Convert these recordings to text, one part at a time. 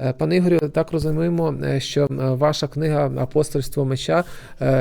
Е, Пане Ігорю, так розуміємо, е, що е, ваша книга Апостольство меча,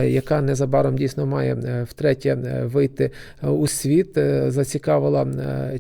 яка незабаром дійсно має втретє вийти у світ, зацікавила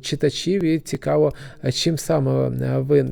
читачів, і цікаво, чим саме ви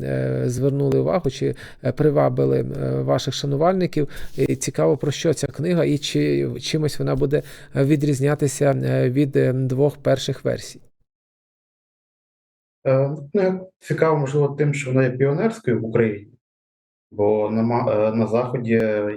звернули увагу, чи привабили ваших шанувальників. І цікаво, про що ця книга, і чи чимось вона буде відрізнятися від двох перших версій. Е, Ну, цікаво, можливо, тим, що вона є піонерською в Україні, бо на, е, на Заході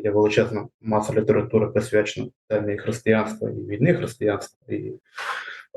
є величезна маса літератури присвячена темі християнства і війни християнства і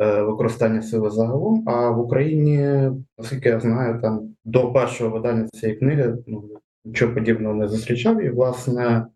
е, використання сили загалом. А в Україні, наскільки я знаю, там до першого видання цієї книги ну, нічого подібного не зустрічав. І, власне,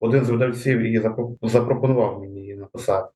один з видавців її запропонував мені її написати.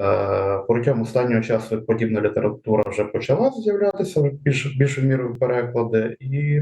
Е, Протягом останнього часу подібна література вже почала з'являтися більш, більшою мірою переклади, і,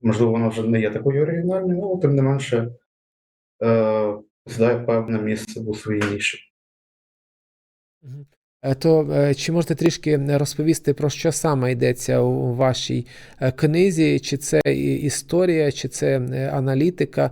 можливо, вона вже не є такою оригінальною, але тим не менше е, посідає певне місце у своїй ніші. Е, То чи можете трішки розповісти про що саме йдеться у вашій книзі? Чи це історія, чи це аналітика?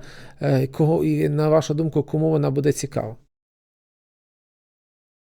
Кого і на вашу думку, кому вона буде цікава?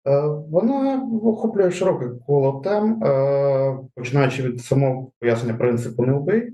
Е, Вона охоплює широке коло тем, е, починаючи від самого пояснення принципу не убий,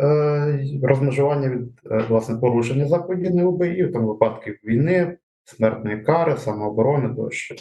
е, розмежування від власне порушення заповіді не убий, і там випадків війни, смертної кари, самооборони тощо.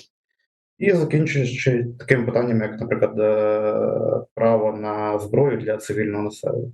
І закінчуючи такими питаннями, як, наприклад, право на зброю для цивільного населення.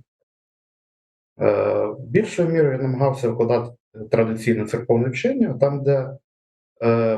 Більшою мірою я намагався викладати традиційне церковне вчення, там, де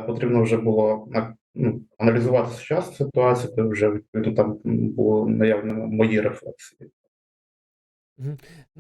потрібно вже було на- ну, аналізувати сучасну ситуацію, то вже відповідно там було наявно мої рефлексії.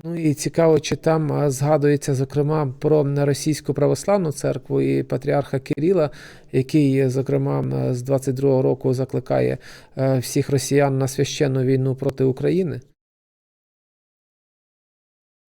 Ну і цікаво, чи там згадується зокрема про російську православну церкву і патріарха Кирила, який, зокрема, з 22-го року закликає е, всіх росіян на священну війну проти України.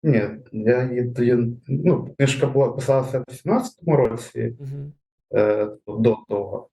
Ні, я тоді, ну, книжка була писалася в 18-му році, Мгм. Е, до того.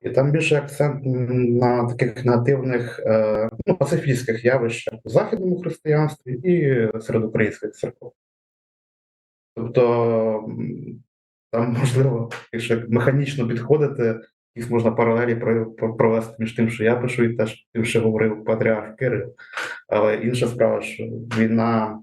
І там більше акцент на таких негативних е, ну, пацифістських явищах у західному християнстві і серед українських церков. Тобто там можливо, якщо механічно підходити, якісь можна паралелі про- про- провести між тим, що я пишу, і теж тим, що говорив патріарх Кирил. Але інша справа, що війна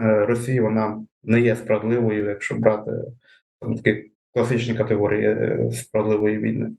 е, Росії вона не є справедливою, якщо брати там, такі класичні категорії е, справедливої війни.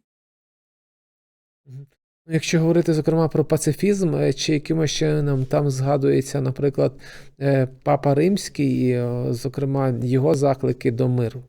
Ну, Якщо говорити, зокрема, про пацифізм, е, чи якимось чином там згадується, наприклад, е, Папа Римський, і, е, зокрема, його заклики до миру.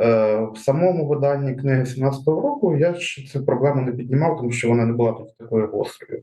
Е, В самому виданні книги 17-го року я ж цю проблему не піднімав, тому що вона не була тут такою гострою.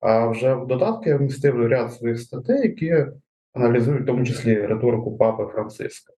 А вже в додатки я вмістив ряд своїх статей, які аналізують в тому числі риторику папи Франциска.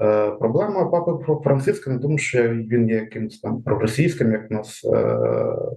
Е, Проблема папи Фра- Франциска не тому, що він є якимось там проросійським, як нас е,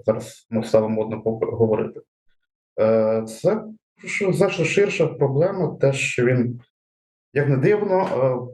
зараз ну, стало модно говорити. Е, Це значно ширша проблема, те, що він як не дивно,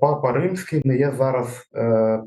папа Римський не є зараз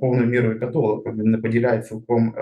повною мірою католиком. Він не поділяє цілком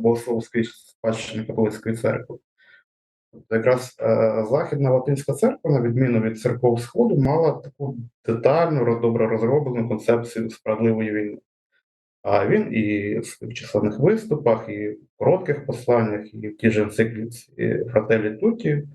богословської спадщини католицької церкви. Тобто якраз е, Західна Латинська церква, на відміну від церков Сходу, мала таку детальну, добре розроблену концепцію справедливої війни. А він і в численних виступах, і в коротких посланнях, і в тій же енцикліці Фрателі Туті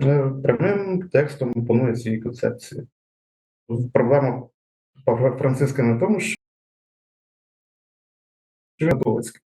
е, прямим текстом опонує цій концепції. Проблема Франциска не в тому, що він.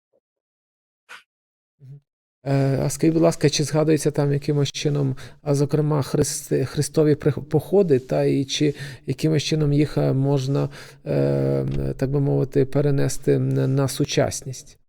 Е, А скажіть, будь ласка, чи згадується там якимось чином, а зокрема, хрести, христові походи, та і чи якимось чином їх е, можна, е, так би мовити, перенести на, сучасність?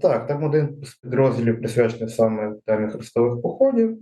Так, там один з підрозділів присвячений саме темі хрестових походів.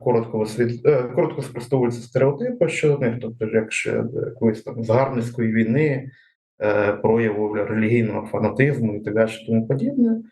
Коротко, висвіт... коротко спростовуються стереотипи щодо них, тобто, якщо якоїсь там загарбницької війни, прояву релігійного фанатизму і так далі, тому подібне.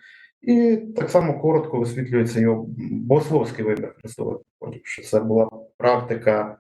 І так само коротко висвітлюється його богословський вибір хрестових походів, що це була практика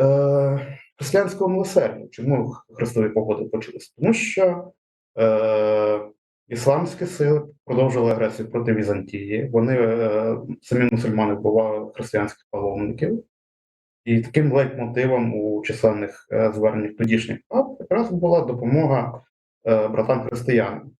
е, християнського милосердя. Чому хрестові походи почалися? Тому що е, ісламські сили продовжили агресію проти Візантії. Вони е, самі мусульмани вбивали християнських паломників. І таким лейтмотивом у численних е, зверненнях тодішніх пап якраз була допомога е, братам християнам.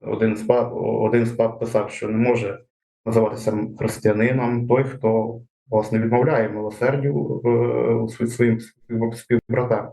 Один з пап, один з пап писав, що не може називатися християнином той, хто власне відмовляє милосердю е, своїм співбратам.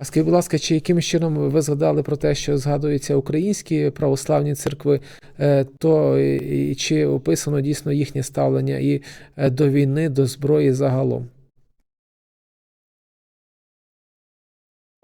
А скажіть, будь ласка, чи якимось чином ви згадали про те, що згадуються українські православні церкви, е, то чи описано дійсно їхнє ставлення і е, до війни, до зброї загалом?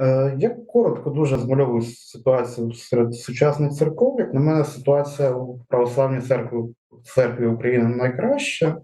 Е, Я коротко дуже змальовую ситуацію серед сучасних церков. Як на мене, ситуація у православній церкві, церкві України найкраща.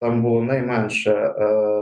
Там було найменше е,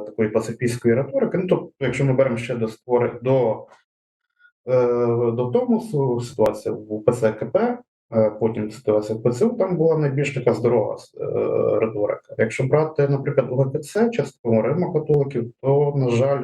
такої пацифістської риторики. Ну, тобто, якщо ми беремо ще до створи до, е, до Томосу, ситуація в ПЦКП, е, потім ситуація в ПЦУ, там була найбільш така здорова е, риторика. Якщо брати, наприклад, УГКЦ, частково Рима католиків, то, на жаль,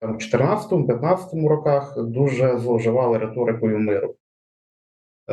там в 14-15 роках дуже зловживали риторикою миру.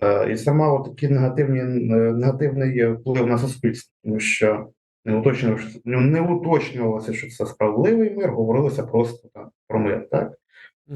Е, І це мало такий негативні, е, негативний вплив на суспільство, тому що не уточнювалося, не уточнювалося, що це справедливий мир, говорилося просто там, про мир. Так?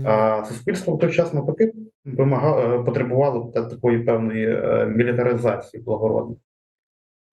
А суспільство в той час навпаки вимагало, потребувало такої певної е, мілітаризації благородної.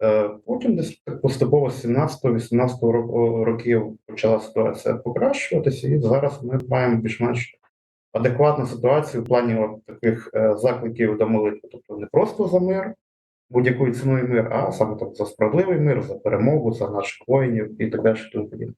Е, Потім десь поступово з 17-18 років почала ситуація покращуватися, і зараз ми маємо більш-менш адекватну ситуацію в плані от таких е, закликів до молитви. Тобто не просто за мир, будь-якою ціною мир, а саме так за справедливий мир, за перемогу, за наших воїнів і так далі. тому подібне.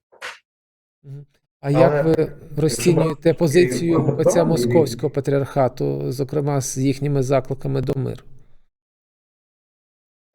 А як ви розцінюєте позицію отця і- Московського патріархату, зокрема з їхніми закликами до миру?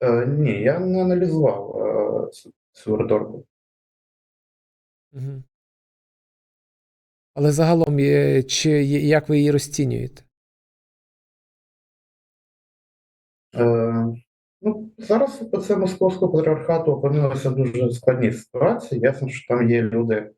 Е, ні, я не аналізував е, цю, цю риторику. Але загалом, є- чи є- як ви її розцінюєте? Е, ну, зараз це московського патріархату опинилося в дуже складній ситуації. Ясно, що там є люди,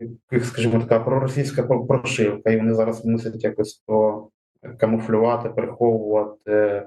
яких, скажімо, така проросійська прошивка, і вони зараз мусять якось то камуфлювати, приховувати,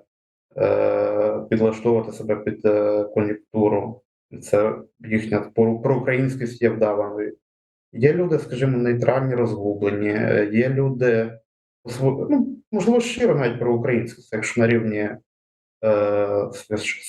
е, підлаштовувати себе під е, кон'юнктуру. Це їхня про- проукраїнськість є вдаваною. Є люди, скажімо, нейтральні, розгублені, е, є люди, ну, можливо, щиро навіть проукраїнськість, якщо на рівні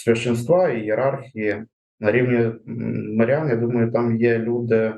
священства і ієрархії, на рівні мирян, я думаю, там є люди,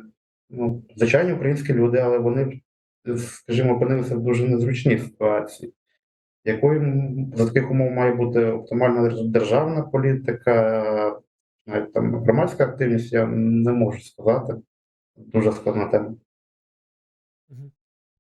ну, звичайні українські люди, але вони, скажімо, опинилися в дуже незручній ситуації. Якою за таких умов має бути оптимальна державна політика, навіть там громадська активність, я не можу сказати. Дуже складна тема.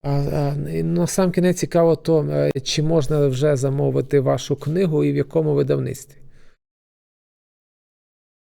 А, а, на сам кінець цікаво, то е, чи можна вже замовити вашу книгу і в якому видавництві?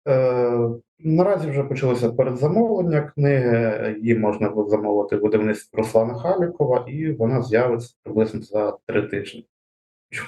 Е, наразі вже почалося передзамовлення книги. Її можна замовити в видавництві Руслана Халікова, і вона з'явиться приблизно за три тижні.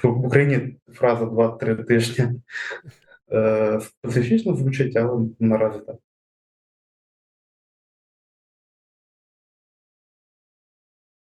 В Україні фраза два-три тижні е, специфічно звучить, але наразі так.